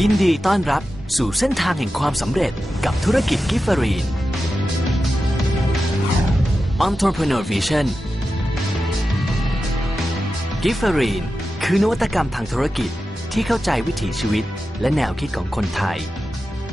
ยินดีต้อนรับสู่เส้นทางแห่งความสำเร็จกับธุรกิจกิฟเฟอรีน Entrepreneur Vision กิฟเฟอรีนคือนวัตกรรมทางธุรกิจที่เข้าใจวิถีชีวิต และแนวคิดของคนไทย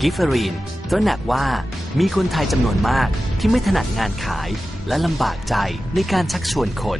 กิฟเฟอรีนตระหนักว่ามีคนไทยจำนวนมากที่ไม่ถนัดงานขายและลำบากใจในการชักชวนคน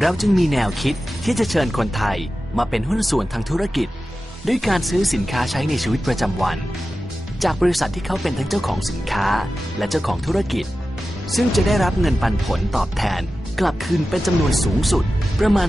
เราจึงมีแนวคิดที่จะเชิญคนไทยมาเป็นหุ้นส่วนทางธุรกิจ ด้วยการซื้อสินค้าใช้ในชีวิตประจำวัน จากบริษัทที่เขาเป็นทั้งเจ้าของสินค้าและเจ้าของธุรกิจ ซึ่งจะได้รับเงินปันผลตอบแทนกลับคืนเป็นจำนวนสูงสุดประมาณ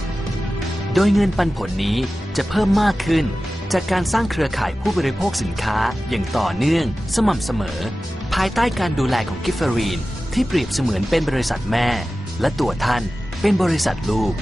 45-50%โดยเงินปันผลนี้จะเพิ่มมากขึ้น จากการสร้างเครือข่ายผู้บริโภคสินค้าอย่างต่อเนื่อง สม่ำเสมอ ภายใต้การดูแลของกิฟเฟอรีนที่เปรียบเสมือนเป็นบริษัทแม่ และตัวท่านเป็นบริษัทลูก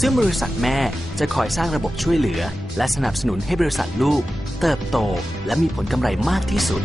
ซึ่งบริษัทแม่จะคอยสร้างระบบช่วยเหลือ และสนับสนุนให้บริษัทลูก เติบโตและมีผลกำไรมากที่สุด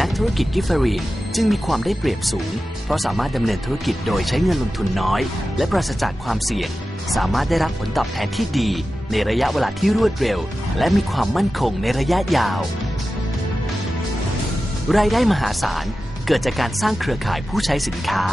นักธุรกิจกิฟเฟอรีนจึงมีความได้เปรียบสูง เพราะสามารถดำเนินธุรกิจโดยใช้เงินลงทุนน้อย และปราศจากความเสี่ยง สามารถได้รับผลตอบแทนที่ดี ในระยะเวลาที่รวดเร็ว และมีความมั่นคงในระยะยาว รายได้มหาศาลเกิดจากการสร้างเครือข่ายผู้ใช้สินค้า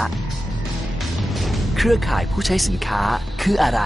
เครือข่ายผู้ใช้สินค้าคืออะไร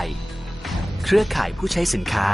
เครือข่ายผู้ใช้สินค้า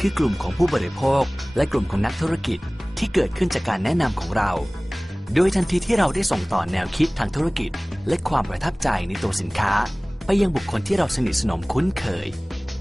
คือกลุ่มของผู้บริโภค และกลุ่มของนักธุรกิจที่เกิดขึ้นจากการแนะนำของเรา โดยทันทีที่เราได้ส่งต่อแนวคิดทางธุรกิจ และความประทับใจในตัวสินค้า ไปยังบุคคลที่เราสนิทสนมคุ้นเคย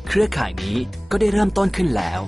เครือข่ายนี้ก็ได้เริ่มต้นขึ้นแล้ว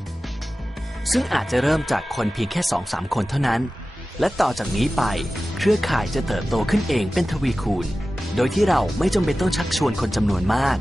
ซึ่งอาจจะเริ่มจากคนเพียงแค่2-3คนเท่านั้น และต่อจากนี้ไป เครือข่ายจะเติบโตขึ้นเองเป็นทวีคูณ โดยที่เราไม่จำเป็นต้องชักชวนคนจำนวนมาก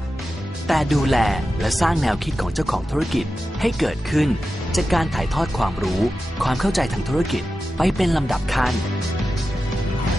แต่ดูแลและสร้างแนวคิดของเจ้าของธุรกิจให้เกิดขึ้น จากการถ่ายทอดความรู้ ความเข้าใจทางธุรกิจไปเป็นลำดับขั้น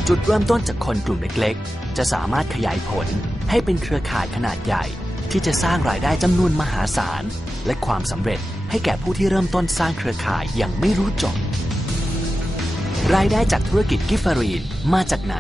จุดเริ่มต้นจากคนกลุ่มเล็กๆ จะสามารถขยายผลให้เป็นเครือข่ายขนาดใหญ่ ที่จะสร้างรายได้จำนวนมหาศาล และความสำเร็จให้แก่ผู้ที่เริ่มต้นสร้างเครือข่ายอย่างไม่รู้จบรายได้จากธุรกิจกิฟเฟอรีนมาจากไหน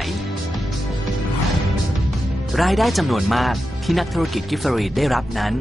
รายได้จำนวนมากที่นักธุรกิจกิฟเฟอรีนได้รับนั้น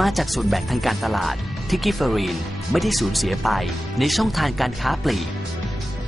มาจากส่วนแบ่งทางการตลาดที่กิฟเฟอรีนไม่ได้สูญเสียไปในช่องทางการค้าปลีก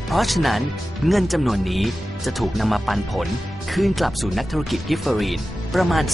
เพราะฉะนั้นเงินจำนวนนี้จะถูกนำมาปันผล คืนกลับสู่นักธุรกิจกิฟเฟอรีนประมาณ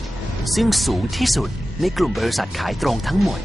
45-50%ซึ่งสูงที่สุดในกลุ่มบริษัทขายตรงทั้งหมด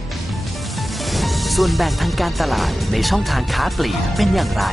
ส่วนแบ่งทางการตลาดในช่องทางค้าปลีกเป็นอย่างไร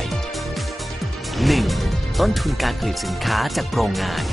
ต้นทุนการผลิตสินค้าจากโรงงาน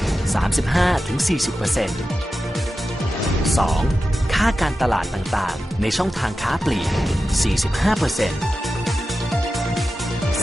35-40% 2. ค่าการตลาดต่างๆ ในช่องทางค้าปลีก 45%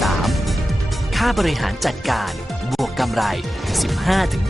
3. ค่าบริหารจัดการ บวกกำไร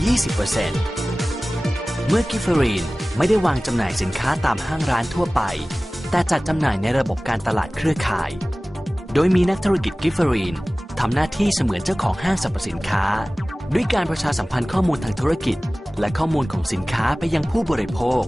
15-20%เมื่อกิฟเฟอรีนไม่ได้วางจำหน่ายสินค้าตามห้างร้านทั่วไป แต่จัดจำหน่ายในระบบการตลาดเครือข่าย โดยมีนักธุรกิจกิฟเฟอรีน ทำหน้าที่เสมือนเจ้าของห้างสรรพสินค้า ด้วยการประชาสัมพันธ์ข้อมูลทางธุรกิจ และข้อมูลของสินค้าไปยังผู้บริโภค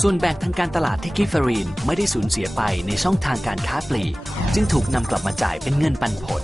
ส่วนแบ่งทางการตลาดที่กิฟเฟอรีนไม่ได้สูญเสียไปในช่องทางการค้าปลีก จึงถูกนำกลับมาจ่ายเป็นเงินปันผล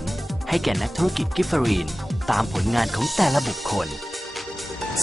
ให้แก่นักธุรกิจกิฟเฟอรีนตามผลงานของแต่ละบุคคล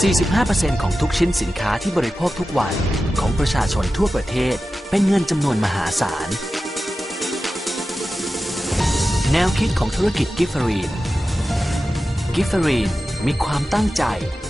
45%ของทุกชิ้นสินค้าที่บริโภคทุกวันของประชาชนทั่วประเทศเป็นเงินจำนวนมหาศาล แนวคิดของธุรกิจกิฟเฟอรีน กิฟเฟอรีนมีความตั้งใจ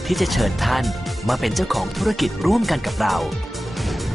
ที่จะเชิญท่านมาเป็นเจ้าของธุรกิจร่วมกันกับเรา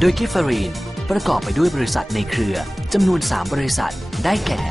โดยกิฟเฟอรีนประกอบไปด้วยบริษัทในเครือจำนวน 3 บริษัทได้แก่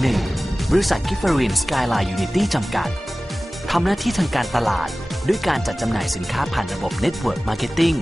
1. บริษัทกิฟเฟอรีนสกายไลน์ยูนิตี้จำกัดทำหน้าที่ทางการตลาดด้วยการจัดจำหน่ายสินค้าผ่านระบบ Network Marketing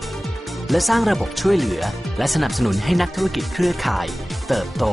และสร้างระบบช่วยเหลือ และสนับสนุนให้นักธุรกิจเครือข่าย เติบโต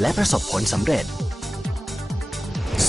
และประสบผลสำเร็จ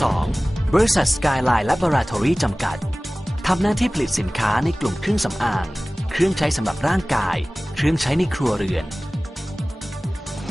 2. บริษัท Skyline Laboratory จำกัด ทำหน้าที่ผลิตสินค้าในกลุ่มเครื่องสำอาง เครื่องใช้สำหรับร่างกาย เครื่องใช้ในครัวเรือน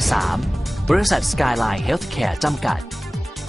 3. บริษัท Skyline Healthcare จำกัด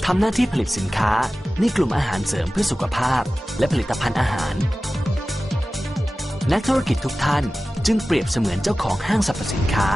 ทำหน้าที่ผลิตสินค้าในกลุ่มอาหารเสริมเพื่อสุขภาพ และผลิตภัณฑ์อาหาร นักธุรกิจทุกท่านจึงเปรียบเสมือนเจ้าของห้างสรรพสินค้า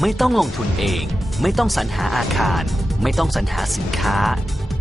ไม่ต้องลงทุนเอง ไม่ต้องสรรหาอาคาร ไม่ต้องสรรหาสินค้า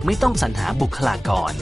ไม่ต้องสรรหาบุคลากร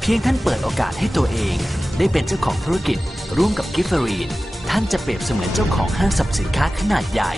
เพียงท่านเปิดโอกาสให้ตัวเอง ได้เป็นเจ้าของธุรกิจ ร่วมกับกิฟเฟอรีน ท่านจะเปรียบเสมือนเจ้าของห้างสรรพสินค้าขนาดใหญ่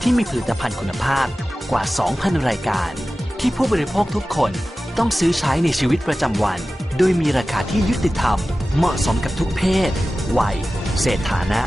ที่มีผลิตภัณฑ์คุณภาพกว่า 2,000 รายการ ที่ผู้บริโภคทุกคนต้องซื้อใช้ในชีวิตประจำวัน โดยมีราคาที่ยุติธรรม เหมาะสมกับทุกเพศ วัยเศรษฐานะ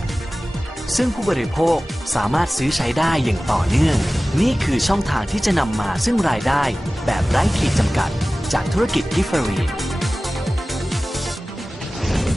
ซึ่งผู้บริโภคสามารถซื้อใช้ได้อย่างต่อเนื่อง นี่คือช่องทางที่จะนำมาซึ่งรายได้ แบบไร้ขีดจำกัด จากธุรกิจกิฟเฟอรีน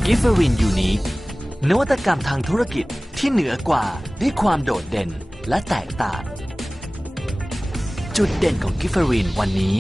กิฟเฟอรีนยูนิคนวัตกรรมทางธุรกิจที่เหนือกว่าด้วยความโดดเด่นและแตกต่าง จุดเด่นของกิฟเฟอรีนวันนี้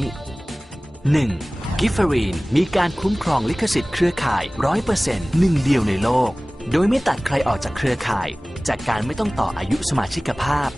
1. กิฟเฟอรีนมีการคุ้มครองลิขสิทธิ์เครือข่าย 100%หนึ่งเดียวในโลก โดยไม่ตัดใครออกจากเครือข่าย จากการไม่ต้องต่ออายุสมาชิกภาพ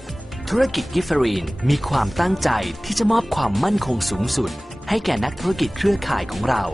ธุรกิจกิฟเฟอรีนมีความตั้งใจที่จะมอบความมั่นคงสูงสุด ให้แก่นักธุรกิจเครือข่ายของเรา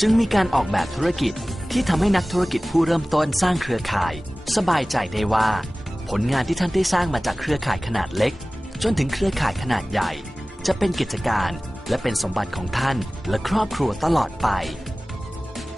จึงมีการออกแบบธุรกิจที่ทำให้นักธุรกิจผู้เริ่มต้นสร้างเครือข่าย สบายใจได้ว่า ผลงานที่ท่านได้สร้างมาจากเครือข่ายขนาดเล็ก จนถึงเครือข่ายขนาดใหญ่ จะเป็นกิจการและเป็นสมบัติของท่านและครอบครัวตลอดไป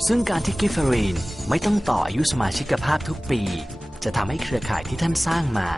ซึ่งการที่กิฟเฟอรีนไม่ต้องต่ออายุสมาชิกภาพทุกปี จะทำให้เครือข่ายที่ท่านสร้างมา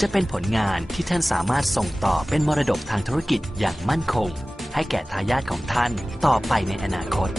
จะเป็นผลงานที่ท่านสามารถส่งต่อเป็นมรดกทางธุรกิจอย่างมั่นคง ให้แก่ทายาทของท่านต่อไปในอนาคต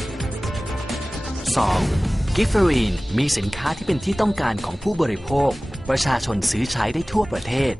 2. กิฟเฟอรีนมีสินค้าที่เป็นที่ต้องการของผู้บริโภค ประชาชนซื้อใช้ได้ทั่วประเทศ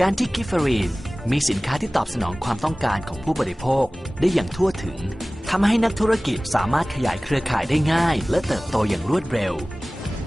การที่กิฟเฟอรีนมีสินค้าที่ตอบสนองความต้องการของผู้บริโภคได้อย่างทั่วถึงทำให้นักธุรกิจสามารถขยายเครือข่ายได้ง่าย และเติบโตอย่างรวดเร็ว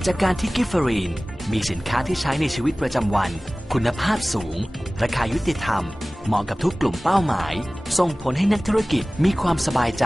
จากการที่กิฟเฟอรีน มีสินค้าที่ใช้ในชีวิตประจำวัน คุณภาพสูง ราคายุติธรรม เหมาะกับทุกกลุ่มเป้าหมาย ส่งผลให้นักธุรกิจมีความสบายใจ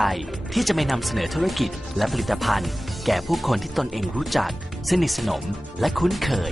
ที่จะไปนำเสนอธุรกิจและผลิตภัณฑ์ แก่ผู้คนที่ตนเองรู้จัก สนิทสนมและคุ้นเคย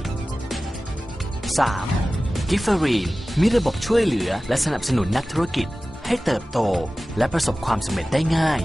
3. กิฟเฟอรีนมีระบบช่วยเหลือและสนับสนุนนักธุรกิจ ให้เติบโต และประสบความสำเร็จได้ง่าย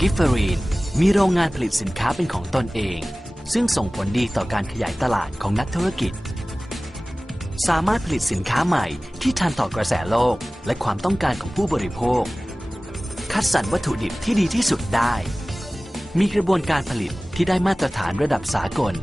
กิฟเฟอรีนมีโรงงานผลิตสินค้าเป็นของตนเอง ซึ่งส่งผลดีต่อการขยายตลาดของนักธุรกิจ สามารถผลิตสินค้าใหม่ที่ทันต่อกระแสโลก และความต้องการของผู้บริโภค คัดสรรวัตถุดิบที่ดีที่สุดได้ มีกระบวนการผลิตที่ได้มาตรฐานระดับสากล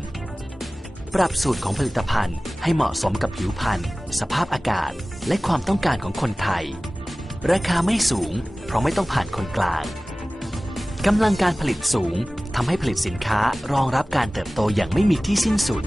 ปรับสูตรของผลิตภัณฑ์ให้เหมาะสมกับผิวพรรณสภาพอากาศ และความต้องการของคนไทย ราคาไม่สูง เพราะไม่ต้องผ่านคนกลางกำลังการผลิตสูง ทำให้ผลิตสินค้ารองรับการเติบโตอย่างไม่มีที่สิ้นสุด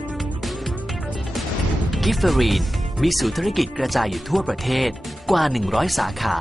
กิฟเฟอรีนมีศูนย์ธุรกิจกระจายอยู่ทั่วประเทศกว่า 100 สาขา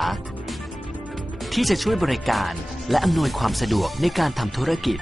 ที่จะช่วยบริการและอำนวยความสะดวกในการทำธุรกิจ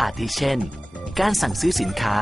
อาทิเช่น การสั่งซื้อสินค้า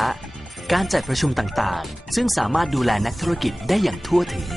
การจัดประชุมต่างๆ ซึ่งสามารถดูแลนักธุรกิจได้อย่างทั่วถึง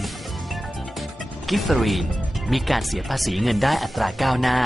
กิฟเฟอรีนมีการเสียภาษีเงินได้อัตราก้าวหน้า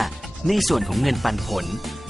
ในส่วนของเงินปันผล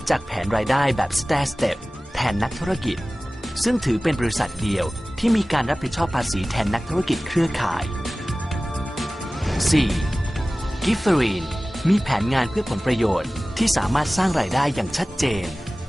จากแผนรายได้แบบ Stair Step แทนนักธุรกิจ ซึ่งถือเป็นบริษัทเดียวที่มีการรับผิดชอบภาษีแทนนักธุรกิจเครือข่าย 4. กิฟเฟอรีนมีแผนงานเพื่อผลประโยชน์ที่สามารถสร้างรายได้อย่างชัดเจน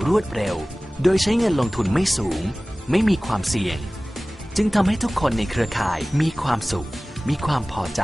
รวดเร็ว โดยใช้เงินลงทุนไม่สูง ไม่มีความเสี่ยง จึงทำให้ทุกคนในเครือข่ายมีความสุข มีความพอใจ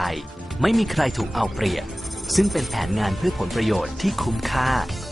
ไม่มีใครถูกเอาเปรียบ ซึ่งเป็นแผนงานเพื่อผลประโยชน์ที่คุ้มค่า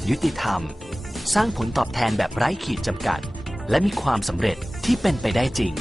ยุติธรรม สร้างผลตอบแทนแบบไร้ขีดจำกัด และมีความสำเร็จที่เป็นไปได้จริง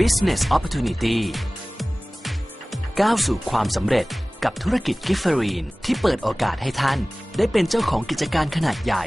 Business Opportunity ก้าวสู่ความสำเร็จกับธุรกิจกิฟเฟอรีนที่เปิดโอกาสให้ท่าน ได้เป็นเจ้าของกิจการขนาดใหญ่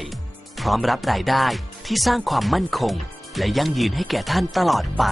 พร้อมรับรายได้ที่สร้างความมั่นคง และยั่งยืนให้แก่ท่านตลอดไป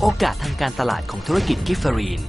โอกาสทางการตลาดของธุรกิจกิฟเฟอรีน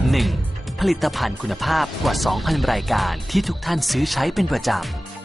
1. ผลิตภัณฑ์คุณภาพกว่า 2,000 รายการที่ทุกท่านซื้อใช้เป็นประจ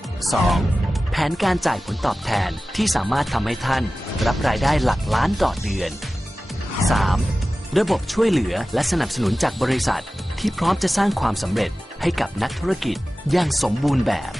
ำ 2. แผนการจ่ายผลตอบแทนที่สามารถทำให้ท่านรับรายได้หลักล้านต่อเดือน 3. ระบบช่วยเหลือและสนับสนุนจากบริษัทที่พร้อมจะสร้างความสำเร็จให้กับนักธุรกิจอย่างสมบูรณ์แบบ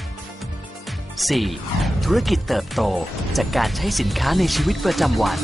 4. ธุรกิจเติบโตจากการใช้สินค้าในชีวิตประจำวัน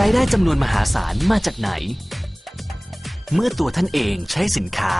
รายได้จำนวนมหาศาลมาจากไหน เมื่อตัวท่านเองใช้สินค้า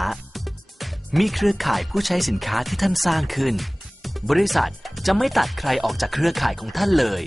มีเครือข่ายผู้ใช้สินค้าที่ท่านสร้างขึ้น บริษัทจะไม่ตัดใครออกจากเครือข่ายของท่านเลย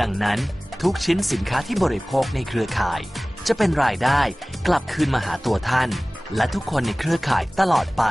ดังนั้นทุกชิ้นสินค้าที่บริโภคในเครือข่าย จะเป็นรายได้กลับคืนมาหาตัวท่าน และทุกคนในเครือข่ายตลอดไป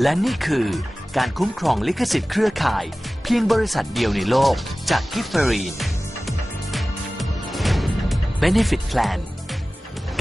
และนี่คือการคุ้มครองลิขสิทธิ์เครือข่าย เพียงบริษัทเดียวในโลกจากกิฟเฟอรีน Benefit Plan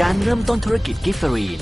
การเริ่มต้นธุรกิจกิฟเฟอรีน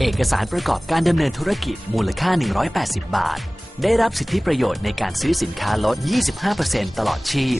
เอกสารประกอบการดำเนินธุรกิจมูลค่า 180 บาท ได้รับสิทธิประโยชน์ในการซื้อสินค้าลด 25%ตลอดชีพ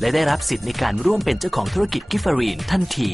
และได้รับสิทธิในการร่วมเป็นเจ้าของธุรกิจกิฟเฟอรีนทันที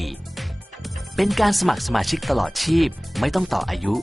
เป็นการสมัครสมาชิกตลอดชีพไม่ต้องต่ออายุ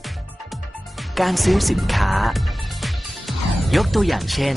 การซื้อสินค้า ยกตัวอย่างเช่น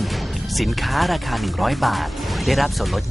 สินค้าราคา 100 บาท ได้รับส่วนลด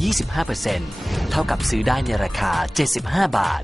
25%เท่ากับซื้อได้ในราคา 75 บาท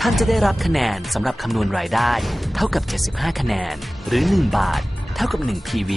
ท่านจะได้รับคะแนนสำหรับคำนวณรายได้ เท่ากับ 75 คะแนน หรือ 1 บาท เท่ากับ 1 PV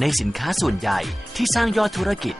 ในสินค้าส่วนใหญ่ที่สร้างยอดธุรกิจ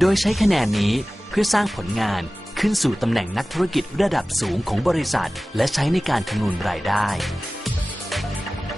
โดยใช้คะแนนนี้เพื่อสร้างผลงานขึ้นสู่ตำแหน่งนักธุรกิจระดับสูงของบริษัท และใช้ในการคำนวณรายได้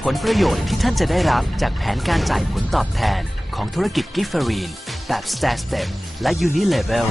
ผลประโยชน์ที่ท่านจะได้รับจากแผนการจ่ายผลตอบแทน ของธุรกิจกิฟเฟอรีน แบบ Stair Step และ Unilevel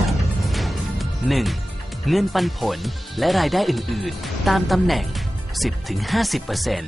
1. เงินปันผลและรายได้อื่น ๆ ตามตำแหน่ง 10-50%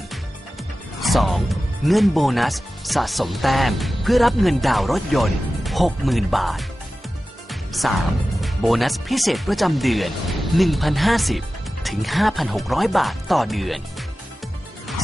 2. เงินโบนัส สะสมแต้ม เพื่อรับเงินดาวน์รถยนต์ 60,000 บาท 3. โบนัสพิเศษประจำเดือน 1,050 ถึง 5,600 บาทต่อเดือน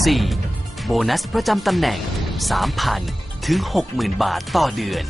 4. โบนัสประจำตำแหน่ง 3,000 ถึง 60,000 บาทต่อเดือน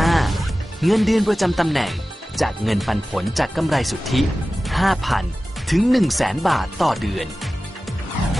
5. เงินเดือนประจำตำแหน่ง จากเงินปันผลจากกำไรสุทธิ 5,000 ถึง 100,000 บาทต่อเดือน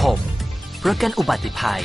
6. ประกันอุบัติภัย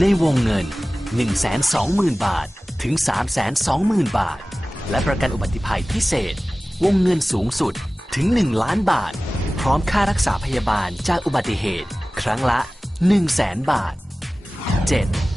ในวงเงิน 120,000 บาท ถึง 320,000 บาท และประกันอุบัติภัยพิเศษ วงเงินสูงสุดถึง 1 ล้านบาท พร้อมค่ารักษาพยาบาลจากอุบัติเหตุ ครั้งละ 100,000บาท 7.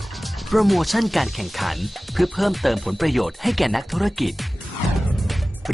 โปรโมชั่นการแข่งขัน เพื่อเพิ่มเติมผลประโยชน์ให้แก่นักธุรกิจ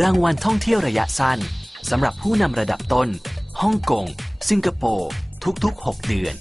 รางวัลท่องเที่ยวระยะสั้นสำหรับผู้นำระดับต้นฮ่องกง สิงคโปร์ ทุกๆ 6 เดือน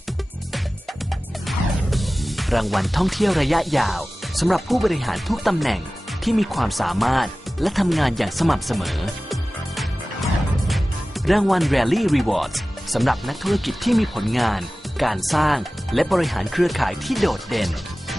รางวัลท่องเที่ยวระยะยาวสำหรับผู้บริหารทุกตำแหน่งที่มีความสามารถและทำงานอย่างสม่ำเสมอ รางวัล Rally Rewards สำหรับนักธุรกิจที่มีผลงาน การสร้างและบริหารเครือข่ายที่โดดเด่น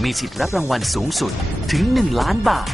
มีสิทธิ์รับรางวัลสูงสุดถึง 1 ล้านบาท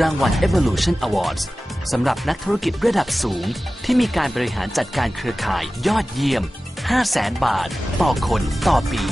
รางวัล Evolution Awards สำหรับนักธุรกิจระดับสูง ที่มีการบริหารจัดการเครือข่ายยอดเยี่ยม 500,000บาท ต่อคนต่อปี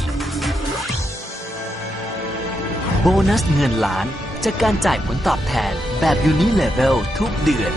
โบนัสเงินล้านจากการจ่ายผลตอบแทนแบบ Unilevel ทุกเดือน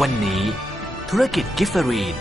วันนี้ธุรกิจกิฟเฟอรีน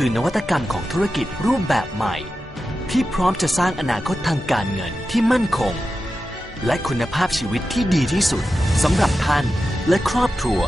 คือนวัตกรรมของธุรกิจรูปแบบใหม่ ที่พร้อมจะสร้างอนาคตทางการเงินที่มั่นคง และคุณภาพชีวิตที่ดีที่สุดสำหรับท่านและครอบครัว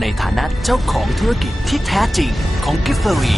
ในฐานะเจ้าของธุรกิจที่แท้จริงของกิฟเฟอรี